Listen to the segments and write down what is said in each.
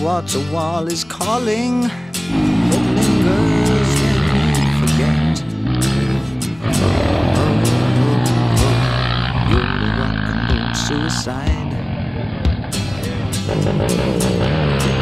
heart's a wall is calling. It lingers when you forget. Oh, you're a rock and roll suicide.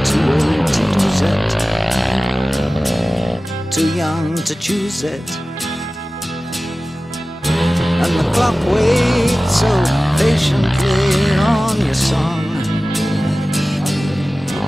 Too old to lose it. Too young to choose it. And the clock waits so patiently on your.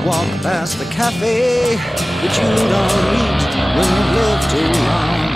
Walk past the cafe that you don't meet when you've lived too long.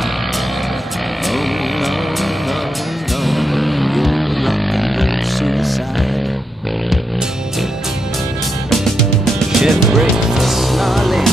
Oh no, no, no, you're suicide. Shipwreck for snarling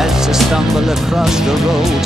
as you stumble across the road.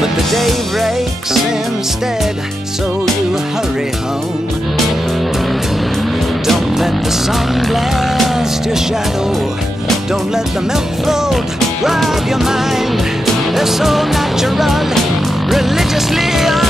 But the day breaks instead, so you hurry home. Don't let the sun blast your shadow. Don't let the milk float rob your mind. They're so natural, religiously.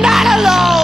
not alone.